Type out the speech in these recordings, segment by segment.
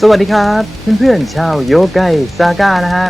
สวัสดีครับ เพื่อนๆชาวโยไกซาก้านะฮะ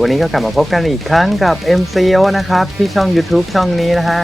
วันนี้ก็กลับมาพบกันอีกครั้งกับ MCO นะครับ ที่ช่อง YouTube ช่องนี้นะฮะ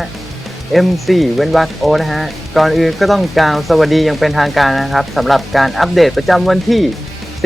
MC เว้นวรรคโอนะฮะ ก่อนอื่นก็ต้องกล่าวสวัสดีอย่างเป็นทางการนะครับสำหรับการอัปเดตประจำวันที่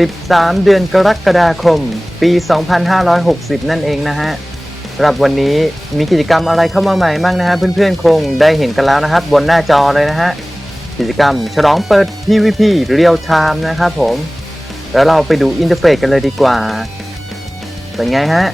13 เดือนกรกฎาคม ปี 2560 นั่นเองนะฮะสำหรับวันนี้มีกิจกรรมอะไรเข้ามาใหม่บ้างนะฮะ เพื่อนๆคงได้เห็นกันแล้วนะครับ บนหน้าจอเลยนะฮะ กิจกรรมฉลองเปิด PVP เรียลไทม์นะครับผม แล้วเราไปดูอินเทอร์เฟซกันเลยดีกว่า เป็นไงฮะ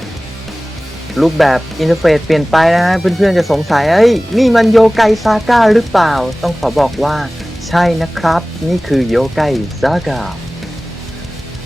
รูปแบบอินเทอร์เฟซเปลี่ยนไปนะฮะ เพื่อนๆจะสงสัย เอ้ย นี่มันโยไกซาก้าหรือเปล่า ต้องขอบอกว่าใช่นะครับ นี่คือโยไกซาก้า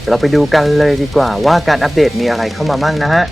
เราไปดูกันเลยดีกว่าว่าการอัปเดตมีอะไรเข้ามามั่งนะฮะ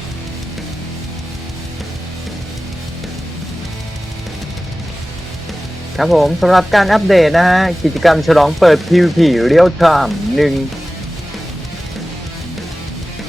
ครับผมสำหรับการอัปเดตนะฮะ กิจกรรมฉลองเปิด PVP Real Time 1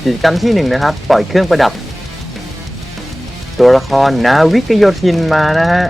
กิจกรรมที่1นะครับ ปล่อยเครื่องประดับ ตัวละครนาวิกโยธินมานะฮะ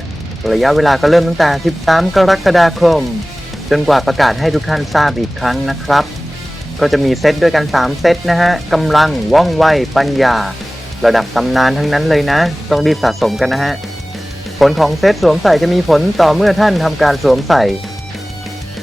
ระยะเวลาก็เริ่มตั้งแต่ 13 กรกฎาคม จนกว่าประกาศให้ทุกท่านทราบอีกครั้งนะครับ ก็จะมีเซตด้วยกัน 3 เซตนะฮะกำลังว่องไวปัญญา ระดับตำนานทั้งนั้นเลยนะ ต้องรีบสะสมกันนะฮะ ผลของเซตสวมใส่จะมีผลต่อเมื่อท่านทำการสวมใส่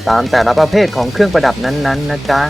ตามแต่ละประเภทของเครื่องประดับนั้นๆนะจ๊ะ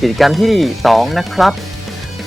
กิจกรรมที่ 2 นะครับ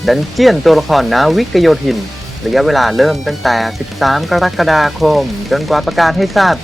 ดันเจียนตัวละครนาวิกโยธิน ระยะเวลาเริ่มตั้งแต่ 13 กรกฎาคม จนกว่าประกาศให้ทราบ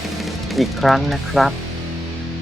อีกครั้งนะครับ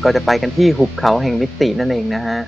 ก็จะไปกันที่หุบเขาแห่งมิตินั่นเองนะฮะ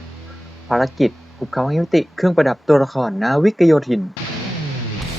ภารกิจหุบเขาแห่งมิติ เครื่องประดับตัวละครนาวิกโยธิน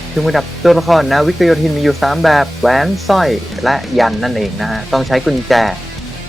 เครื่องประดับตัวละครนาวิกโยธินมีอยู่ 3 แบบแหวนสร้อยและยันนั่นเองนะฮะ ต้องใช้กุญแจ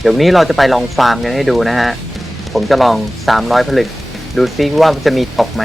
เดี๋ยวนี้เราจะไปลองฟาร์มกันให้ดูนะฮะ ผมจะลอง 300 ผลึก ดูซิว่าจะมีตกไหม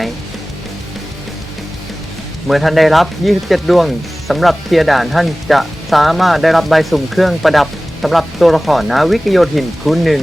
เมื่อท่านได้รับ 27 ดวงสำหรับเทียด่านท่านจะสามารถได้รับใบสุ่มเครื่องประดับสำหรับตัวละครนาวิกโยธินคูณหนึ่ง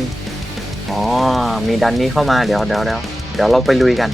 อ๋อ มีดันนี้เข้ามาเดี๋ยวเดี๋ยวเดี๋ยวเดี๋ยวเราไปลุยกัน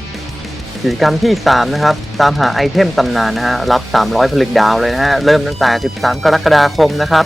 กิจกรรมที่ 3 นะครับ ตามหาไอเทมตำนานนะฮะ รับ 300 ผลึกดาวเลยนะฮะ เริ่มตั้งแต่ 13 กรกฎาคมนะครับ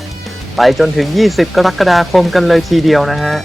ไปจนถึง 20 กรกฎาคมกันเลยทีเดียวนะฮะ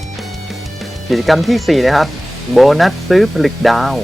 กิจกรรมทีสี่4 นะครับ โบนัสซื้อผลึกดาว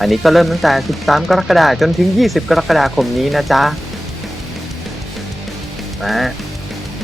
อันนี้ก็เริ่มตั้งแต่ 13 กรกฎาคมจนถึง 20 กรกฎาคมนี้นะจ๊ะ มา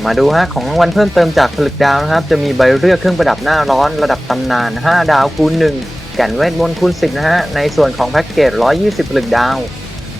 มาดูฮะของรางวัลเพิ่มเติมจากผลึกดาวนะครับ จะมีใบเลือกเครื่องประดับหน้าร้อนระดับตำนาน 5 ดาวคูณ1แก่นเวทมนต์คูณ10 นะฮะ ในส่วนของแพ็กเกจ 120 ผลึกดาว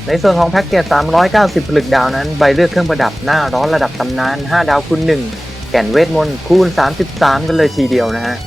ในส่วนของแพ็กเกจ 390 ผลึกดาวนั้น ใบเลือกเครื่องประดับหน้าร้อนระดับตำนาน 5 ดาวคูณ1แก่นเวทมนต์คูณ 33 กันเลยทีเดียวนะฮะ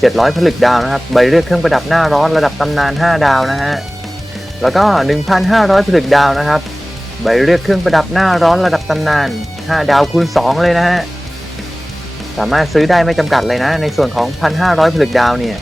700 ผลึกดาวนะครับ ใบเลือกเครื่องประดับหน้าร้อนระดับตำนาน 5 ดาวนะฮะ แล้วก็ 1,500 ผลึกดาวนะครับ ใบเลือกเครื่องประดับหน้าร้อนระดับตำนาน 5 ดาวคูณ 2 เลยนะฮะ สามารถซื้อได้ไม่จำกัดเลยนะ ในส่วนของ 1,500 ผลึกดาวเนี่ย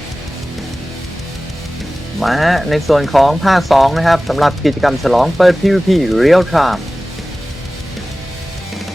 มาฮะ ในส่วนของภาค 2 นะครับสำหรับกิจกรรมฉลองเปิด PVP Real Time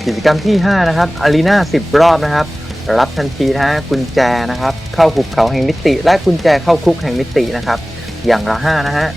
กิจกรรมที่ 5 นะครับ Arena 10 รอบนะครับ รับทันทีนะฮะกุญแจนะครับ เข้าหุบเขาแห่งมิติ และกุญแจเข้าคุกแห่งมิตินะครับ อย่างละ5นะฮะ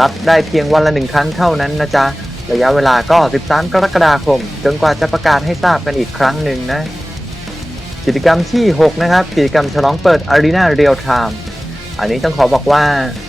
รับได้เพียงวันละหนึ่งครั้งเท่านั้นนะจ๊ะระยะเวลาก็ 13 กรกฎาคม จนกว่าจะประกาศให้ทราบกันอีกครั้งหนึ่งนะ กิจกรรมที่ 6 นะครับ กิจกรรมฉลองเปิด Arena Real Time อันนี้ต้องขอบอกว่า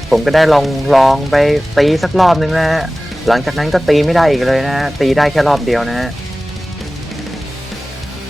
ผมก็ได้ลองลองไปตีสักรอบนึงนะฮะหลังจากนั้นก็ตีไม่ได้อีกเลยนะฮะตีได้แค่รอบเดียวนะฮะ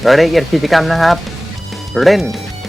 รายละเอียดกิจกรรมนะครับ เล่น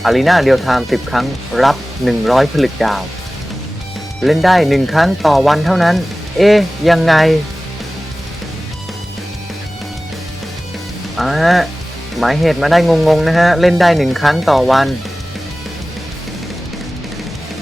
Arena Real Time 10 ครั้งรับ 100 ผลึกดาว เล่นได้ 1 ครั้งต่อวันเท่านั้น เอ๊ยังไงอ่าหมายเหตุมาได้งงๆนะฮะ เล่นได้ 1 ครั้งต่อวัน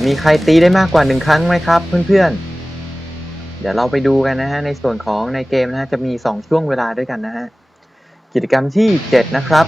มีใครตีได้มากกว่า 1 ครั้งไหมครับ เพื่อนๆ เดี๋ยวเราไปดูกันนะฮะ ในส่วนของในเกมนะฮะ จะมี 2 ช่วงเวลาด้วยกันนะฮะ กิจกรรมที่ 7 นะครับ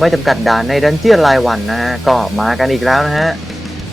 ไม่จำกัดด่านในดันเจียนรายวันนะฮะก็มากันอีกแล้วนะฮะ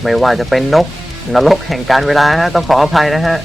ไม่ว่าจะเป็นนกนรกแห่งการเวลาฮะต้องขออภัยนะฮะ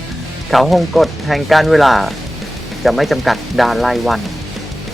เขาหงกฎแห่งการเวลา จะไม่จำกัดด่านรายวัน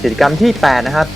กิจกรรมที่ 8 นะครับ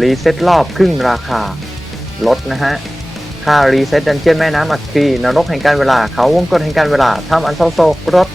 รีเซ็ตรอบครึ่งราคาลดนะฮะค่ารีเซ็ตดันเจียนแม่น้ำอัคคีนรกแห่งการเวลา เขาวงกฎแห่งการเวลาทำอันเซาโซกลด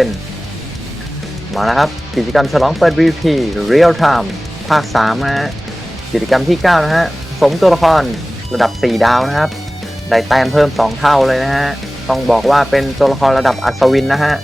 50%มาแล้วครับ กิจกรรมฉลองเปิด VP Real Time ภาค 3 นะฮะ กิจกรรมที่ 9 นะฮะ สมตัวละครระดับ 4 ดาวนะครับ ได้แต้มเพิ่ม 2 เท่าเลยนะฮะ ต้องบอกว่าเป็นตัวละครระดับอัศวินนะฮะ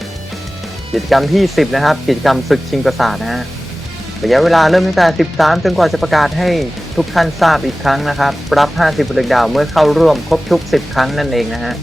กิจกรรมที่ 10 นะครับ กิจกรรมศึกชิงประสาทนะฮะ ระยะเวลาเริ่มตั้งแต่ 13 จนกว่าจะประกาศให้ทุกท่านทราบอีกครั้งนะครับ รับ 50บริดาวเมื่อเข้าร่วมครบทุก 10 ครั้งนั่นเองนะฮะ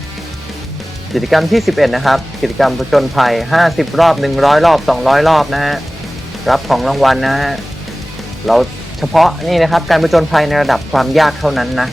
กิจกรรมที่ 11 นะครับ กิจกรรมผจญภัย 50 รอบ 100 รอบ 200 รอบนะฮะ รับของรางวัลนะฮะ เรา เฉพาะนี่นะครับการผจญภัยในระดับความยากเท่านั้นนะ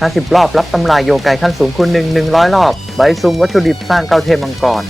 50 รอบรับตำราโยไกขั้นสูงคูณ1 100 รอบ ใบซุ่มวัตถุดิบสร้างเก้าเทพมังกร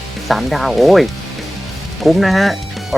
3 ดาวโอ้ย คุ้มนะฮะ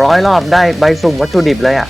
ร้อยรอบได้ใบสุ่มวัตถุดิบเลยอะ่ะ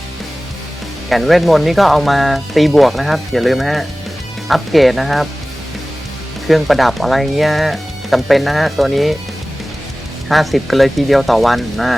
แก่นเวทมนต์นี่ก็เอามาตีบวกนะครับ อย่าลืมฮะอัปเกรดนะครับ เครื่องประดับอะไรเงี้ยจำเป็นนะฮะตัวนี้ 50 กันเลยทีเดียวต่อวันนะ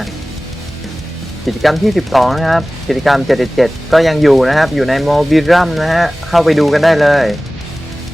กิจกรรมที่ 12 นะครับ กิจกรรม 77 ก็ยังอยู่นะครับ อยู่ในโมบิรัมนะฮะ เข้าไปดูกันได้เลย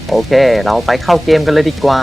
โอเค เราไปเข้าเกมกันเลยดีกว่า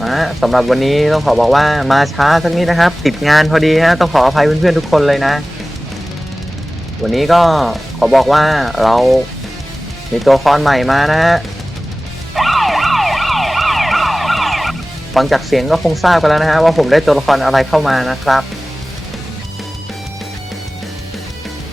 อ่าสำหรับวันนี้ต้องขอบอกว่ามาช้าสักนิดนะครับ ติดงานพอดีฮะ ต้องขออภัยเพื่อนๆทุกคนเลยนะ วันนี้ก็ขอบอกว่าเรา มีตัวละครใหม่มานะฮะฟังจากเสียงก็คงทราบกันแล้วนะฮะว่าผมได้ตัวละครอะไรเข้ามานะครับ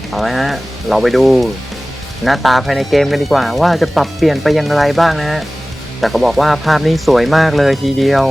เอาไหมฮะเราไปดูหน้าตาภายในเกมกันดีกว่า ว่าจะปรับเปลี่ยนไปอย่างไรบ้างนะฮะแต่ก็บอกว่าภาพนี้สวยมากเลยทีเดียว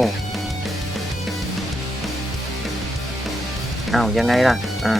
อ้าวยังไงล่ะอ่า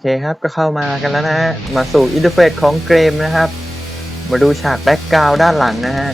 เคครับก็เข้ามากันแล้วนะฮะ มาสู่อินเทอร์เฟซของเกมนะครับ มาดูฉากแบ็กกราวด้านหลังนะฮะ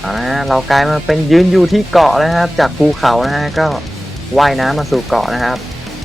เอาละฮะเรากลายมาเป็นยืนอยู่ที่เกาะนะครับ จากภูเขานะฮะก็ว่ายน้ำมาสู่เกาะนะครับ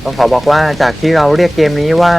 ต้องขอบอกว่าจากที่เราเรียกเกมนี้ว่า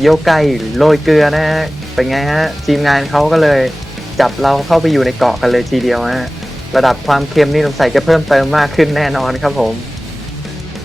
โยไกโรยเกลือนะฮะเป็นไงฮะทีมงานเขาก็เลยจับเราเข้าไปอยู่ในเกาะกันเลยทีเดียวฮะระดับความเค็มนี่สงสัยจะเพิ่มเติมมากขึ้นแน่นอนครับผม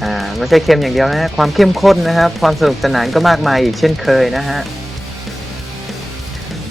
อ่าไม่ใช่เค็มอย่างเดียวนะฮะความเข้มข้นนะครับ ความสนุกสนานก็มากมายอีกเช่นเคยนะฮะ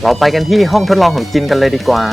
เราไปกันที่ห้องทดลองของจินกันเลยดีกว่า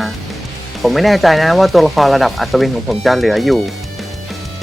ผมไม่แน่ใจนะว่าตัวละครระดับอัศวินของผมจะเหลืออยู่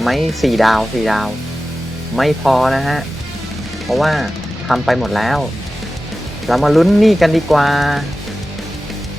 ไม่สี่ดาวสี่ดาว ไม่พอนะฮะ เพราะว่าทำไปหมดแล้ว เรามาลุ้นนี่กันดีกว่า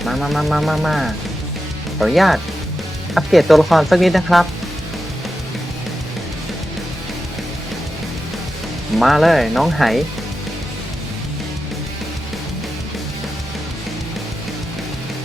มามามามามามาขออนุญาตอัปเกรดตัวละครสักนิดนะครับ มาเลยน้องไห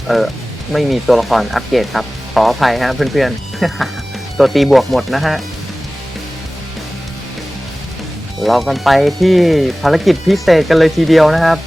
เออไม่มีตัวละครอัปเกรดครับ ขออภัยฮะเพื่อนๆ ตัวตีบวกหมดนะฮะ เรากันไปที่ภารกิจพิเศษกันเลยทีเดียวนะครับ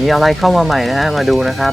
มีอะไรเข้ามาใหม่นะฮะ มาดูนะครับ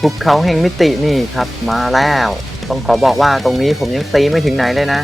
ภูเขาแห่งมิตินี่ครับมาแล้ว ต้องขอบอกว่าตรงนี้ผมยังตีไม่ถึงไหนเลยนะ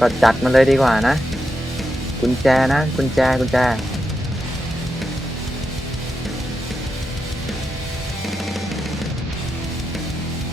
ก็จัดมันเลยดีกว่านะ กุญแจนะกุญแจกุญแจ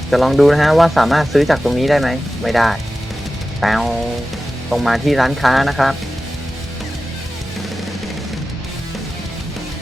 จะลองดูนะฮะว่าสามารถซื้อจากตรงนี้ได้ไหมไม่ได้แปวตรงมาที่ร้านค้านะครับ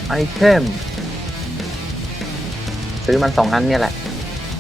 ไอเทมซื้อมันสองอันเนี่ยแหละ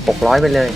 หกร้อยไปเลย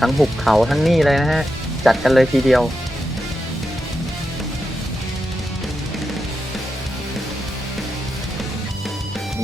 ทั้งหุบเขาทั้งนี่เลยนะฮะ จัดกันเลยทีเดียว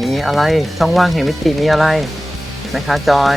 มีอะไรช่องว่างแห่งมิติมีอะไรนะคะจอย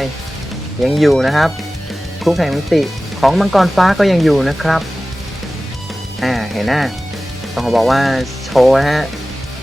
ยังอยู่นะครับคุกแห่งมิติของมังกรฟ้าก็ยังอยู่นะครับอ่าเห็นหน้าต้องขอบอกว่าโชว์นะฮะ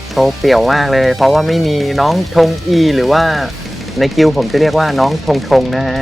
โชว์เปี่ยวมากเลย เพราะว่าไม่มีน้องธงอีหรือว่าในกิลผมจะเรียกว่าน้องธงธงนะฮะ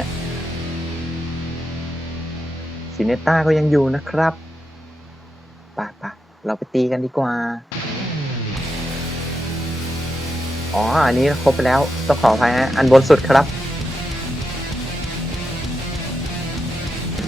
ซินเนต้าก็ยังอยู่นะครับไป่ะปะเราไปตีกันดีกว่า อ๋อ อันนี้ครบไปแล้ว ต้องขออภัยฮะ อันบนสุดครับ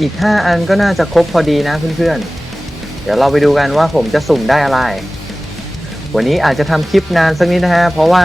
อีก 5 อันก็น่าจะครบพอดีนะเพื่อนๆ เดี๋ยวเราไปดูกันว่าผมจะสุ่มได้อะไร วันนี้อาจจะทำคลิปนานสักนิดนะฮะ เพราะว่า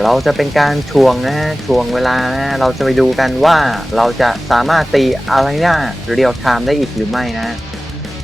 เราจะเป็นการทวงนะฮะทวงเวลานะฮะเราจะไปดูกันว่าเราจะสามารถตีอะไรหน้าเรียลไทม์ได้อีกหรือไม่นะ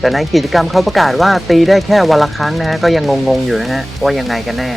แต่ในกิจกรรมเขาประกาศว่าตีได้แค่วันละครั้งนะฮะก็ยังงงๆอยู่นะฮะว่ายังไงกันแน่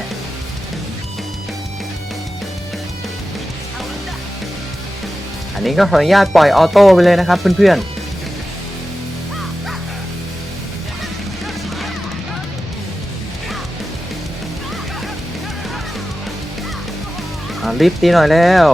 อันนี้ก็ขออนุญาตปล่อยออโต้ไปเลยนะครับเพื่อนๆ อ่ารีบตีหน่อยแล้ว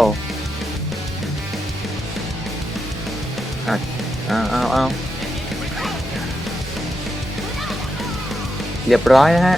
อะเอาเอาเอาเรียบร้อยนะฮะ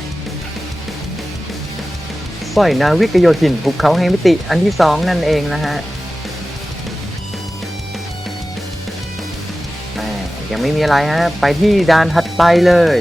สร้อยนาวิกโยธินภูเขาแห่งมิติอันที่สองนั่นเองนะฮะแต่ยังไม่มีอะไรฮะ ไปที่ด่านถัดไปเลย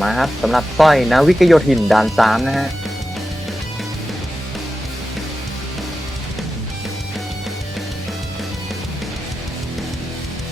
มาครับสำหรับสร้อยนาวิกโยธินด่านสามนะฮะ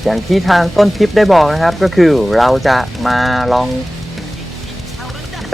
อย่างที่ทางต้นคลิปได้บอกนะครับก็คือเราจะมาลอง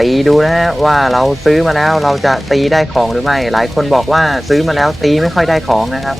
ตีดูนะฮะว่าเราซื้อมาแล้วเราจะตีได้ของหรือไม่ หลายคนบอกว่าซื้อมาแล้วตีไม่ค่อยได้ของนะครับ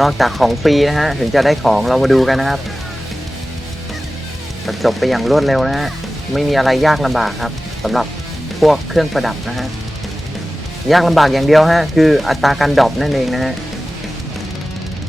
นอกจากของฟรีนะฮะถึงจะได้ของเรามาดูกันนะครับจบไปอย่างรวดเร็วนะฮะไม่มีอะไรยากลำบากครับสำหรับพวกเครื่องประดับนะฮะยากลำบากอย่างเดียวฮะคืออัตราการดรอปนั่นเองนะฮะ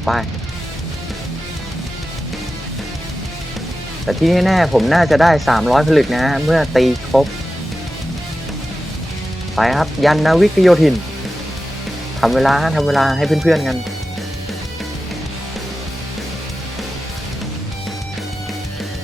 ไป แต่ที่แน่ๆผมน่าจะได้ 300 ผลึกนะ เมื่อตีครบ ไปครับ ยันนาวิกโยธินทำเวลาทำเวลาให้เพื่อนๆกัน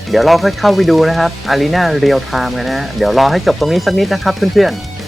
เดี๋ยวเราค่อยเข้าไปดูนะครับอารีนาเรียลไทม์กันนะ เดี๋ยวรอให้จบตรงนี้สักนิดนะครับเพื่อนๆ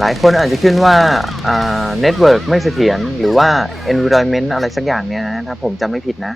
หลายคนอาจจะขึ้นว่าเน็ตเวิร์กไม่เสถียรหรือว่า environment อะไรสักอย่างเนี่ยนะถ้าผมจำไม่ผิดนะ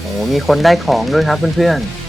โอ้มีคนได้ของด้วยครับเพื่อนๆ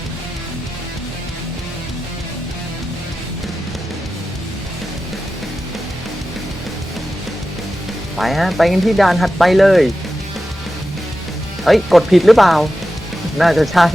ไปฮะไปกันที่ด่านถัดไปเลย เอ้ย กดผิดหรือเปล่า น่าจะใช่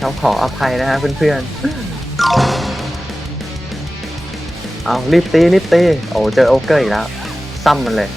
เขาขออภัยนะฮะเพื่อนๆ เอารีบตีรีบตี โอ้เจอโอเกอร์อีกแล้ว ซ้ำมันเลย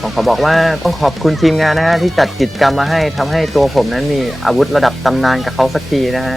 ผมขอบอกว่าต้องขอบคุณทีมงานนะฮะที่จัดกิจกรรมมาให้ทำให้ตัวผมนั้นมีอาวุธระดับตำนานกับเขาสักทีนะฮะ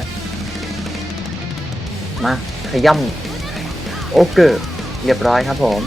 มาขย่ำโอเกอร์เรียบร้อยครับผม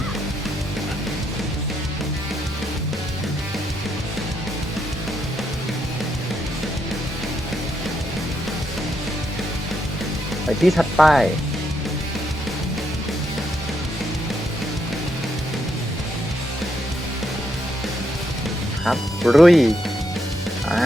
ที่ถัดไป ครับรุ่ยอ่า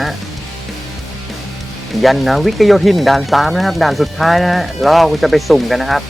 ยันนะวิกโยธินด่านสามนะครับด่านสุดท้ายนะฮะแล้วเราจะไปสุ่มกันนะครับ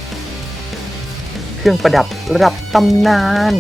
เครื่องประดับระดับตำนาน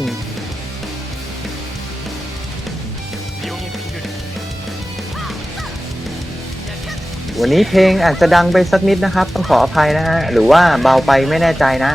วันนี้เพลงอาจจะดังไปสักนิดนะครับ ต้องขออภัยนะฮะ หรือว่าเบาไปไม่แน่ใจนะ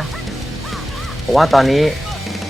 เพราะว่าตอนนี้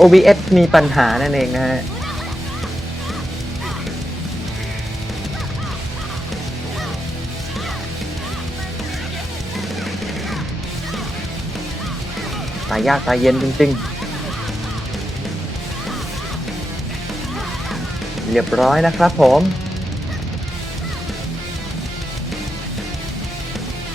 OBS มีปัญหานั่นเองนะฮะตายยากตายเย็นจริงๆ เรียบร้อยนะครับผม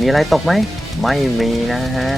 มีอะไรตกไหม ไม่มีนะฮะ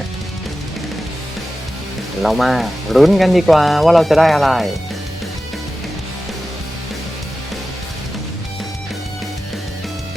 เรามารุ้นกันดีกว่าว่าเราจะได้อะไร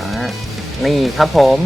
อ่านี่ครับผม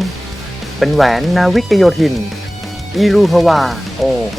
เป็นแหวนนาวิกโยธิน อีรูพวา โอ้โห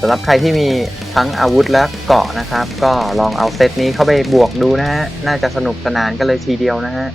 สำหรับใครที่มีทั้งอาวุธและเกาะนะครับ ก็ลองเอาเซตนี้เข้าไปบวกดูนะฮะ น่าจะสนุกสนานกันเลยทีเดียวนะฮะ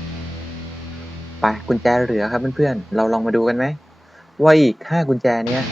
ไปกุญแจเหลือครับเพื่อนๆ เราลองมาดูกันไหมว่าอีก 5 กุญแจเนี้ย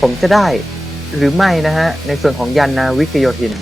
ผมจะได้หรือไม่นะฮะ ในส่วนของยันนาวิกโยธิน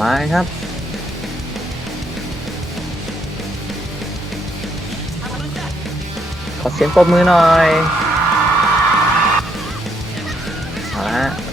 มาครับ ขอเสียงปรบมือหน่อย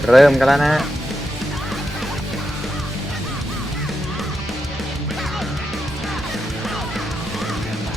เริ่มกันแล้วนะ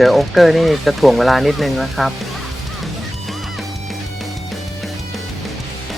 เจอโอกเกอร์นี่จะถ่วงเวลานิดนึงนะครับ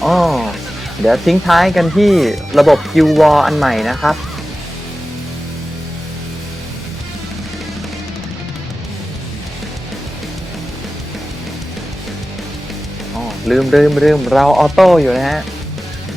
อ๋อเดี๋ยวทิ้งท้ายกันที่ระบบกิววออันใหม่นะครับอ๋อลืมลืมลืมเราออโต้อยู่นะฮะ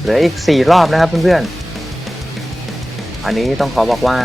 เหลืออีก 4 รอบนะครับเพื่อนๆ อันนี้ต้องขอบอกว่า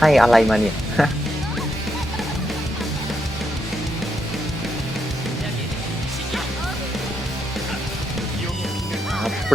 ให้อะไรมาเนี่ย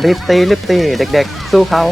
รีบตีรีบตีเด็กๆ สู้เขา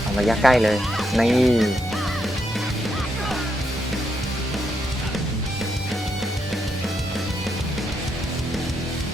เอาระยะใกล้เลย นี่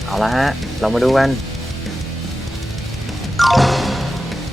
เอาละฮะ เรามาดูกัน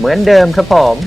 เหมือนเดิมครับผม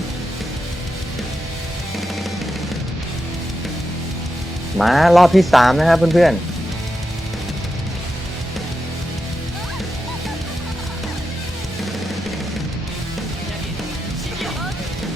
มารอบที่สามนะครับเพื่อนๆ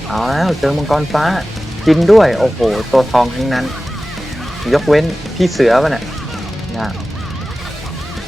เอาแล้วเจอมังกรฟ้ากินด้วย โอ้โห ตัวทองทั้งนั้น ยกเว้นพี่เสือป่ะเนี่ย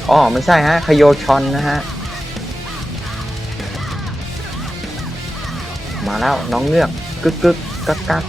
อ๋อ ไม่ใช่ฮะคโยชอนนะฮะ มาแล้วน้องเงือกกึกกึกกักกัก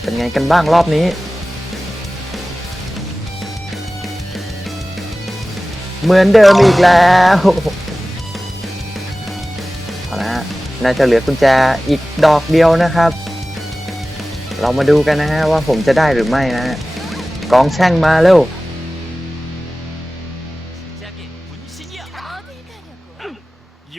เป็นไงกันบ้างรอบนี้ เหมือนเดิมอีกแล้วเอาละน่าจะเหลือกุญแจอีกดอกเดียวนะครับ เรามาดูกันนะฮะว่าผมจะได้หรือไม่นะฮะกองแช่งมาเร็ว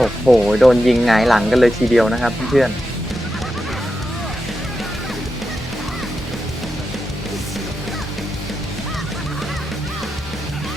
โอ้โห โดนยิงหงายหลังกันเลยทีเดียวนะครับเพื่อน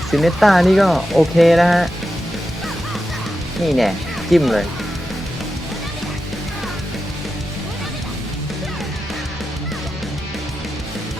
ซินเนตตานี่ก็โอเคนะฮะ นี่แน่จิ้มเลย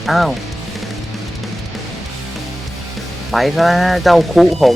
อ้าว ไปซะแล้วฮะเจ้าคุผม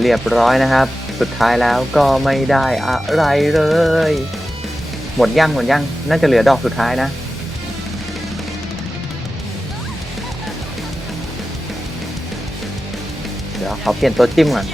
เรียบร้อยนะครับ สุดท้ายแล้วก็ไม่ได้อะไรเลย หมดยังหมดยังน่าจะเหลือดอกสุดท้ายนะ เดี๋ยวขอเปลี่ยนตัวจิ้มก่อน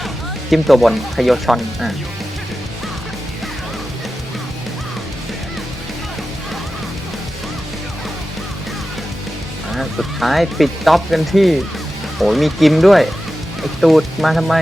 จิ้มตัวบนคโยชอนอะสุดท้ายปิดจ็อบกันที่โอ้ยมีกิมด้วย ไอตูดมาทำไม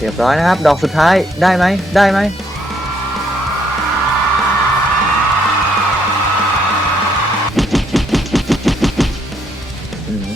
เรียบร้อยนะครับ ดอกสุดท้ายได้ไหมได้ไหม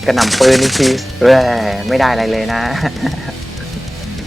กระหน่ำปืนนี่ทีแหมไม่ได้อะไรเลยนะ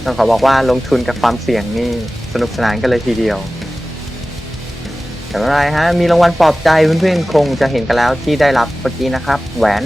ต้องขอบอกว่าลงทุนกับความเสี่ยงนี่สนุกสนานกันเลยทีเดียว แต่ไม่เป็นไรฮะ มีรางวัลปลอบใจเพื่อนๆ คงจะเห็นกันแล้วที่ได้รับเมื่อกี้นะครับ แหวน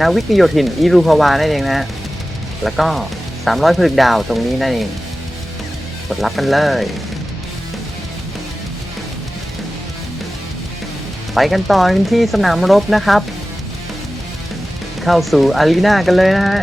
นาวิกโยธินอิรูพาวานั่นเองนะฮะแล้วก็ 300ผลึกดาวตรงนี้นั่นเอง กดรับกันเลย ไปกันต่อกันที่สนามรบนะครับ เข้าสู่อารีนากันเลยนะฮะ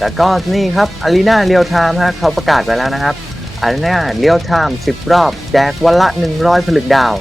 แล้วก็นี่ครับอารีนาเรียลไทม์ฮะเขาประกาศไว้แล้วนะครับอารีนาเรียลไทม์10 รอบ แจกวันละ 100 ผลึกดาว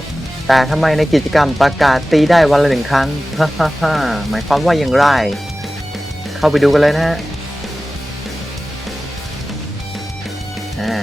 แต่ทำไมในกิจกรรมประกาศตีได้วันละหนึ่งครั้ง ฮ่าฮ่าฮ่าหมายความว่าอย่างไร เข้าไปดูกันเลยนะฮะ อ่า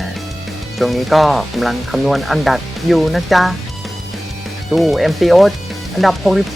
ช่วงนี้ก็กำลังคำนวณอันดับอยู่นะจ๊ะดู MCO อันดับ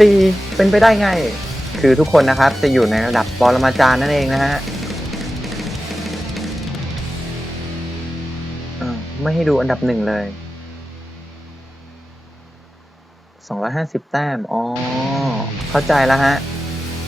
64 เป็นไปได้ไง คือทุกคนนะครับจะอยู่ในระดับปรมาจารย์นั่นเองนะฮะอ่าไม่ให้ดูอันดับหนึ่งเลย 250 แต้ม อ๋อ เข้าใจแล้วฮะ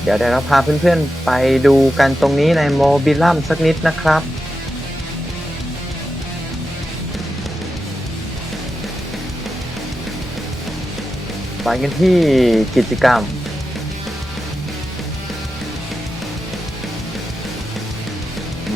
เดี๋ยวเดี๋ยวเราพาเพื่อนๆ ไปดูกันตรงนี้ในโมบิลัมสักนิดนะครับ ไปกันที่กิจกรรม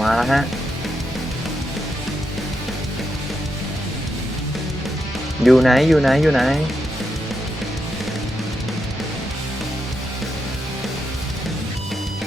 มาแล้วฮะ อยู่ไหน อยู่ไหน อยู่ไหน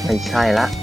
ไม่ใช่ละ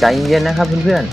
ใจเย็นๆนะครับเพื่อน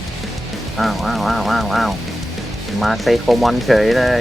ๆ อ้าวอ้าวอ้าวอ้าวอ้าวมาไซโคมอนเฉยเลย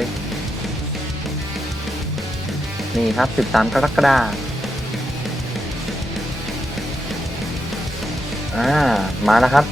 นี่ครับ 13 กรกฎาคมอ่า มาแล้วครับ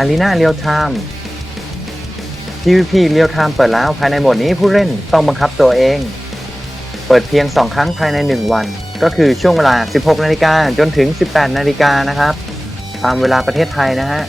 Arena Real Time PVP Real Time เปิดแล้วภายในโหมดนี้ผู้เล่นต้องบังคับตัวเอง เปิดเพียง 2 ครั้งภายใน 1 วัน ก็คือช่วงเวลา 16 นาฬิกาจนถึง 18 นาฬิกานะครับ ตามเวลาประเทศไทยนะฮะ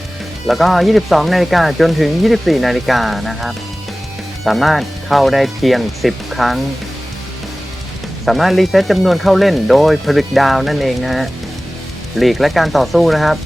แล้วก็ 22 นาฬิกาจนถึง 24 นาฬิกานะครับ สามารถเข้าได้เพียง 10 ครั้ง สามารถรีเซ็ตจำนวนเข้าเล่นโดยผลึกดาวนั่นเองนะฮะลีกและการต่อสู้นะครับ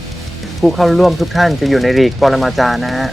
ผู้เข้าร่วมทุกท่านจะอยู่ในลีกปรมาจารย์นะฮะ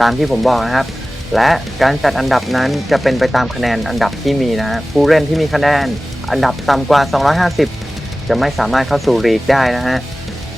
ตามที่ผมบอกนะครับ และการจัดอันดับนั้นจะเป็นไปตามคะแนนอันดับที่มีนะฮะผู้เล่นที่มีคะแนนอันดับต่ำกว่า 250 จะไม่สามารถเข้าสู่ลีกได้นะฮะ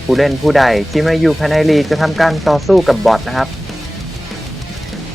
ผู้เล่นผู้ใดที่ไม่อยู่ภายในลีกจะทำการต่อสู้กับบอทนะครับ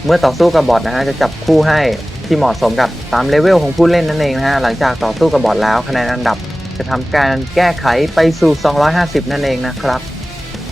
เมื่อต่อสู้กับบอทนะฮะจะจับคู่ให้ที่เหมาะสมกับตามเลเวลของผู้เล่นนั่นเองนะฮะหลังจากต่อสู้กับบอทแล้วคะแนนอันดับจะทำการแก้ไขไปสู่ 250 นั่นเองนะครับ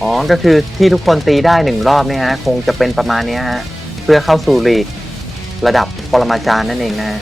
อ๋อก็คือที่ทุกคนตีได้หนึ่งรอบเนี่ยฮะคงจะเป็นประมาณนี้ฮะเพื่อเข้าสู่ลีกระดับปรมาจารย์นั่นเองนะฮะ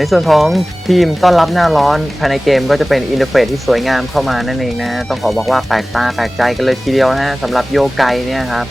ในส่วนของทีมต้อนรับหน้าร้อนภายในเกมก็จะเป็นอินเทอร์เฟซที่สวยงามเข้ามานั่นเองนะ ต้องขอบอกว่าแปลกตาแปลกใจกันเลยทีเดียวนะฮะสำหรับโยไกเนี่ยครับ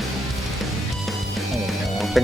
โอ้โหเป็น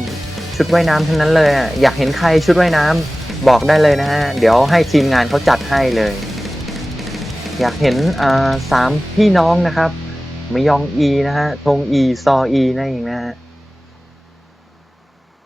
ชุดว่ายน้ำทั้งนั้นเลยอะอยากเห็นใครชุดว่ายน้ำบอกได้เลยนะฮะเดี๋ยวให้ทีมงานเขาจัดให้เลย อยากเห็นอ่าสามพี่น้องนะครับมยองอีนะฮะทงอีซออีนั่นเองนะฮะ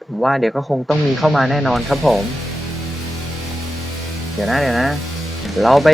ผมว่าเดี๋ยวก็คงต้องมีเข้ามาแน่นอนครับผม ดี๋ยวนะเดี๋ยวนะ เราไป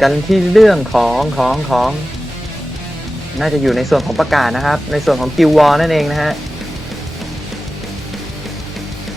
กันที่เรื่องของของของ น่าจะอยู่ในส่วนของประกาศนะครับ ในส่วนของกิววอลนั่นเองนะฮะ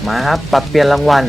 มาครับ ปรับเปลี่ยนรางวัล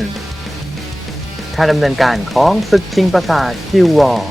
ค่าดำเนินการของศึกชิงประสาทกิววอล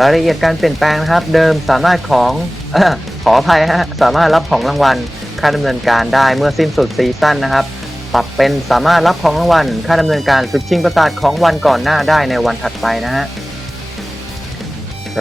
รายละเอียดการเปลี่ยนแปลงนะครับ เดิมสามารถของอขออภัยฮะ สามารถรับของรางวัล ค่าดำเนินการได้เมื่อสิ้นสุดซีซั่นนะครับ ปรับเป็นสามารถรับของรางวัล ค่าดำเนินการศึกชิงประสาทของวันก่อนหน้าได้ในวันถัดไปนะฮะ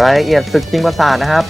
รายละเอียดศึกชิงประสาทนะครับ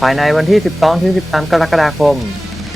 ภายในวันที่ 12 ถึง 13 กรกฎาคม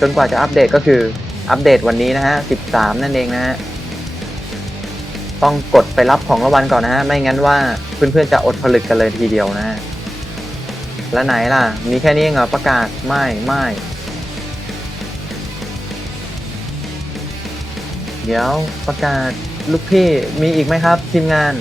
จนกว่าจะอัปเดตก็คืออัปเดตวันนี้นะฮะ 13 นั่นเองนะฮะ ต้องกดไปรับของรางวัลก่อนนะฮะ ไม่งั้นว่าเพื่อนๆจะอดผลึกกันเลยทีเดียวนะฮะ แล้วไหนล่ะ มีแค่นี้เองเหรอประกาศ ไม่ ไม่ เดี๋ยวประกาศลูกพี่มีอีกไหมครับ ทีมงาน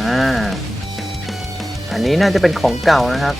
อ่า อันนี้น่าจะเป็นของเก่านะครับ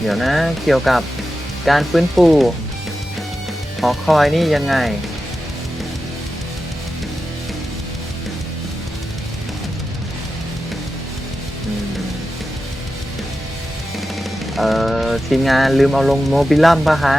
เดี๋ยวนะเกี่ยวกับการฟื้นฟูหอคอยนี่ยังไง เอ่อทีมงานลืมเอาลงโมบิลัมปะฮะ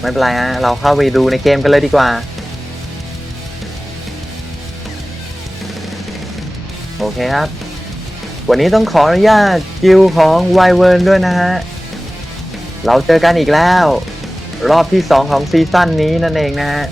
ไม่เป็นไรฮะ เราเข้าไปดูในเกมกันเลยดีกว่า โอเคครับ วันนี้ต้องขออนุญาตกิวของไวเวิร์นด้วยนะฮะ เราเจอกันอีกแล้ว รอบที่ 2 ของซีซั่นนี้นั่นเองนะฮะ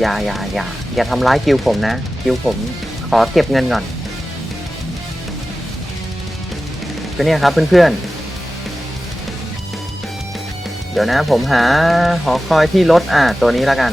อย่าอย่าอย่าอย่าทำร้ายกิวผมนะ กิวผมขอเก็บเงินก่อน ก็เนี่ยครับเพื่อนๆ เดี๋ยวนะผมหาหอคอยที่ลดอะตัวนี้แล้วกัน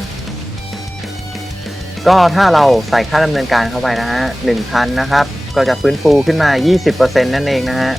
ก็ถ้าเราใส่ค่าดำเนินการเข้าไปนะฮะ1,000นะครับ ก็จะฟื้นฟูขึ้นมา 20%นั่นเองนะฮะ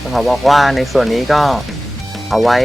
ต้องขอบอกว่าในส่วนนี้ก็เอาไว้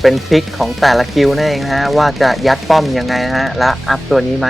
เป็นทริคของแต่ละกิลนั่นเองนะฮะว่าจะยัดป้อมยังไงนะฮะและอัพตัวนี้ไหม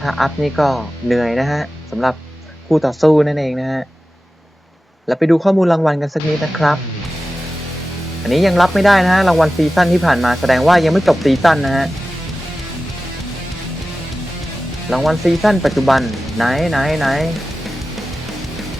ถ้าอัพนี่ก็เหนื่อยนะฮะสำหรับคู่ต่อสู้นั่นเองนะฮะ แล้วไปดูข้อมูลรางวัลกันสักนิดนะครับ อันนี้ยังรับไม่ได้นะฮะรางวัลซีซั่นที่ผ่านมาแสดงว่ายังไม่จบซีซั่นนะฮะรางวัลซีซั่นปัจจุบันไหนไหนไหน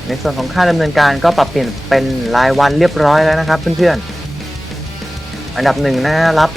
ในส่วนของค่าดำเนินการก็ปรับเปลี่ยนเป็นรายวันเรียบร้อยแล้วนะครับ เพื่อนๆ อันดับหนึ่งนะฮะรับ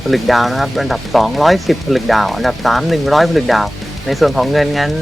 120 ผลึกดาวนะครับ อันดับ 2 110 ผลึกดาว อันดับ 3 100 ผลึกดาว ในส่วนของเงินงั้น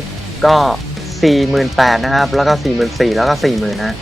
ก็ 48,000นะครับ แล้วก็ 44,000แล้วก็ 40,000นะ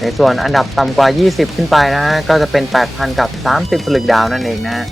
ในส่วนอันดับต่ำกว่า 20 ขึ้นไปนะฮะก็จะเป็น 8,000 กับ 30ผลึกดาวนั่นเองนะ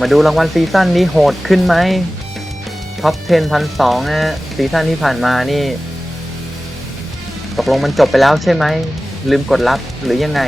มาดูรางวัลซีซั่นนี้โหดขึ้นไหมท็อป 10 1,200นะฮะซีซั่นที่ผ่านมานี่ ตกลงมันจบไปแล้วใช่ไหม ลืมกดรับหรือยังไง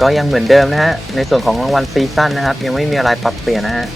ก็ยังเหมือนเดิมนะฮะ ในส่วนของรางวัลซีซั่นนะครับ ยังไม่มีอะไรปรับเปลี่ยนนะฮะ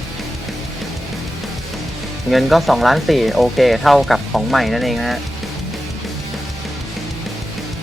เงินก็2ล้าน4โอเค เท่ากับของใหม่นั่นเองนะฮะ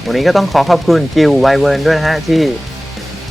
วันนี้ก็ต้องขอขอบคุณจิวไวเวิร์นด้วยนะฮะ ที่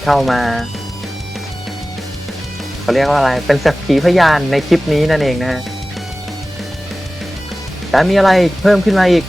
เข้ามาเขาเรียกว่าอะไร เป็นสักขีพยานในคลิปนี้นั่นเองนะฮะ แต่มีอะไรเพิ่มขึ้นมาอีก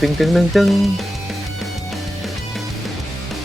ตึงตึงตึงตึง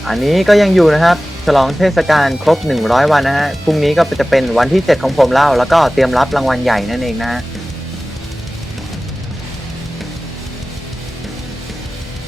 อันนี้ก็ยังอยู่นะครับ ฉลองเทศกาลครบ 100 วันนะฮะ พรุ่งนี้ก็จะเป็นวันที่ 7 ของผมแล้วแล้วก็เตรียมรับรางวัลใหญ่นั่นเองนะฮะ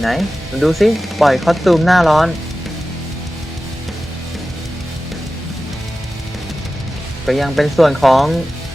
ไหนมาดูสิปล่อยคอสตูมหน้าร้อน ก็ยังเป็นส่วนของ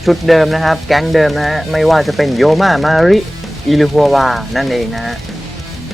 ชุดเดิมนะครับ แก๊งเดิมนะฮะไม่ว่าจะเป็นโยมามาริอิลูฮัววานั่นเองนะฮะ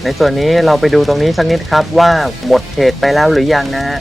ในส่วนนี้เราไปดูตรงนี้สักนิดครับว่าหมดเขตไปแล้วหรือยังนะฮะ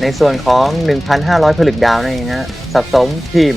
ในส่วนของ 1,500 ผลึกดาวนั่นเองนะฮะสับสมทีม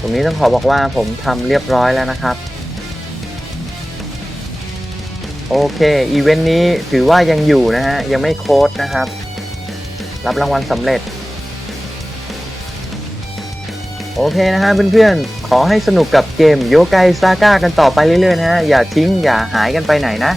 ตรงนี้ต้องขอบอกว่าผมทำเรียบร้อยแล้วนะครับ โอเคอีเวนต์นี้ถือว่ายังอยู่นะฮะ ยังไม่โค้ดนะครับ รับรางวัลสำเร็จ โอเคนะฮะเพื่อนๆ ขอให้สนุกกับเกมโยไกซาก้ากันต่อไปเรื่อยๆนะฮะ อย่าทิ้งอย่าหายกันไปไหนนะ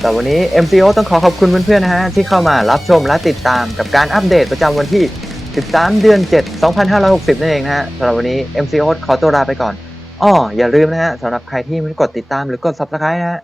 แต่วันนี้ MCO ต้องขอขอบคุณเพื่อนๆนะฮะ ที่เข้ามารับชมและติดตามกับการอัปเดตประจำวันที่ 13 เดือน 7 2560 นั่นเองนะฮะสำหรับวันนี้ MCO ขอตัวลาไปก่อนอ้ออย่าลืมนะฮะสำหรับใครที่ไม่กดติดตามหรือกด Subscribe นะฮะ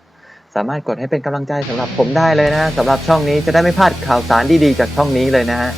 สามารถกดให้เป็นกำลังใจสำหรับผมได้เลยนะฮะสำหรับช่องนี้จะได้ไม่พลาดข่าวสารดีๆจากช่องนี้เลยนะฮะ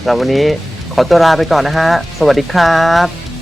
สำหรับวันนี้ขอตัวลาไปก่อนนะฮะ สวัสดีครับ